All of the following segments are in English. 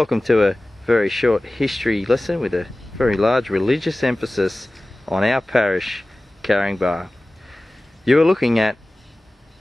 Welcome to a very short history lesson with a very large religious emphasis on our parish, Caringbah. You are looking at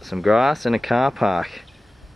some grass and a car park.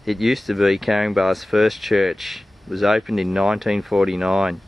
It used to be Caringbah's first church. It was opened in 1949.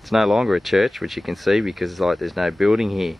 It's no longer a church, which you can see because like there's no building here.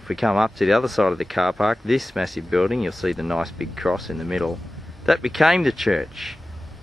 If we come up to the other side of the car park, this massive building, you'll see the nice big cross in the middle. That became the church.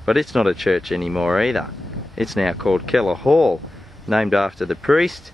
But it's not a church anymore either. It's now called Keller Hall, named after the priest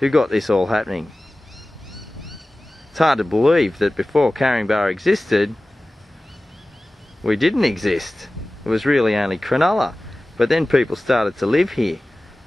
who got this all happening. It's hard to believe that before Caringbah existed, we didn't exist. It was really only Cronulla. But then people started to live here.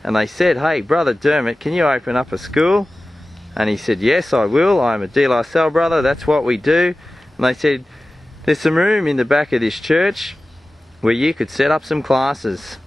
And they said, hey, Brother Dermot, can you open up a school? And he said, yes, I will. I'm a De La Salle brother. That's what we do. And they said, there's some room in the back of this church where you could set up some classes.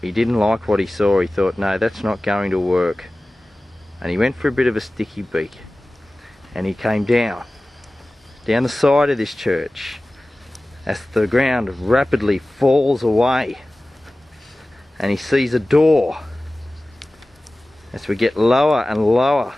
He didn't like what he saw. He thought, no, that's not going to work. And he went for a bit of a sticky beak. And he came down, down the side of this church, as the ground rapidly falls away. And he sees a door as we get lower and lower.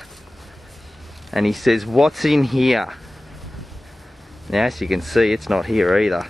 And he says, What's in here? Now, as you can see, it's not here either.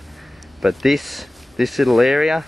But this, this little area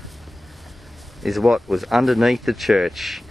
is what was underneath the church.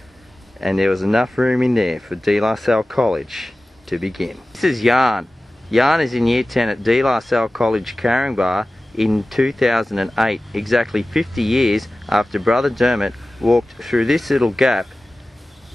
And there was enough room in there for De La Salle College to begin. This is Yarn. Yarn is in year 10 at De La Salle College, Caringbah in 2008, exactly 50 years after Brother Dermot walked through this little gap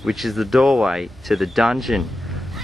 which is the doorway to the dungeon.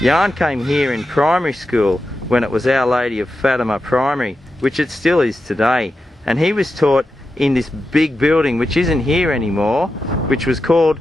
Yarn came here in primary school when it was Our Lady of Fatima Primary, which it still is today. And he was taught in this big building, which isn't here anymore, which was called,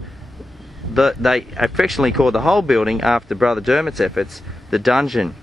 the, they affectionately called the whole building after Brother Dermot's efforts, the dungeon.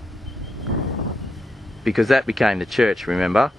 Because that became the church, remember?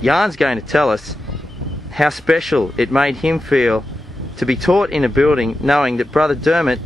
Yarn's going to tell us how special it made him feel to be taught in a building knowing that Brother Dermot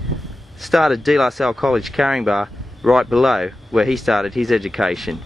started De La Salle College Caringbah right below where he started his education.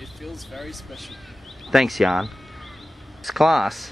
It feels very special. Thanks, Jan. This class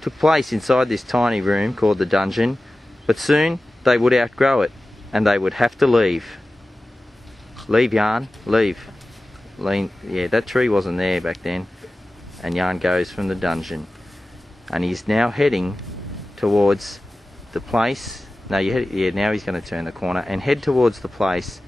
took place inside this tiny room called the dungeon, but soon they would outgrow it and they would have to leave. Leave, Jan, leave. Lean, yeah, that tree wasn't there back then. And Jan goes from the dungeon and he's now heading towards the place. No, you head, yeah, now he's going to turn the corner and head towards the place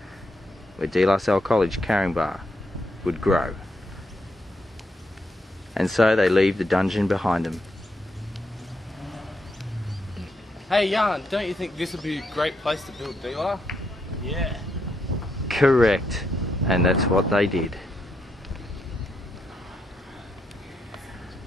where De La Salle College Caringbah would grow. And so they leave the dungeon behind them. Hey Jan, don't you think this would be a great place to build De La? Yeah. Correct. And that's what they did.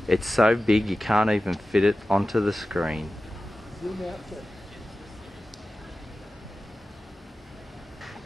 It's so big you can't even fit it onto the screen.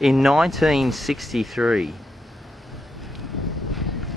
In 1963,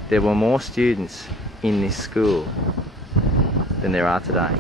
there were more students in this school than there are today.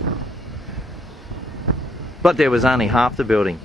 But there was only half the building.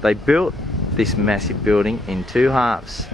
They built this massive building in two halves.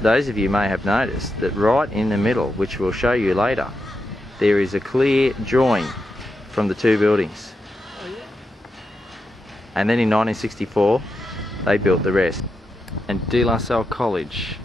Those of you may have noticed that right in the middle, which we'll show you later, there is a clear join from the two buildings. And then in 1964, they built the rest. And De La Salle College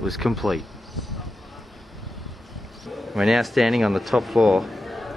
was complete. We're now standing on the top floor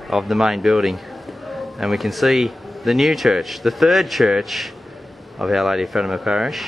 of the main building and we can see the new church, the third church of Our Lady of Fatima Parish.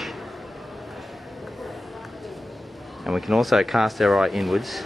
And we can also cast our eye inwards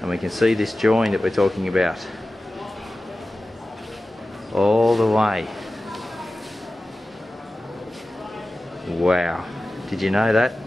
and we can see this join that we're talking about all the way. Wow. Did you know that?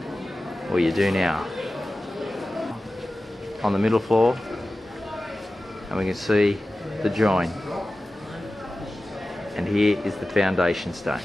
Well, you do now. On the middle floor, and we can see the join. And here is the foundation stone.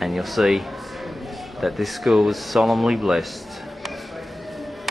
And you'll see that this school was solemnly blessed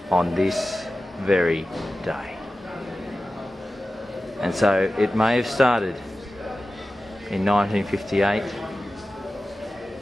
on this very day. And so it may have started in 1958,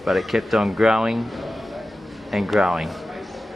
but it kept on growing and growing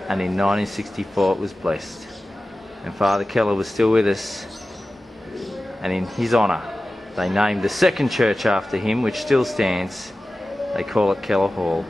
and in 1964 it was blessed. And Father Keller was still with us, and in his honour, they named the second church after him, which still stands. They call it Keller Hall.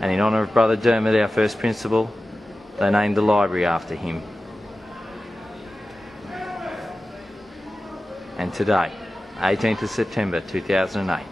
And in honour of Brother Dermot, our first principal, they named the library after him. And today, 18th of September 2008,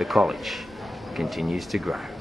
the college continues to grow.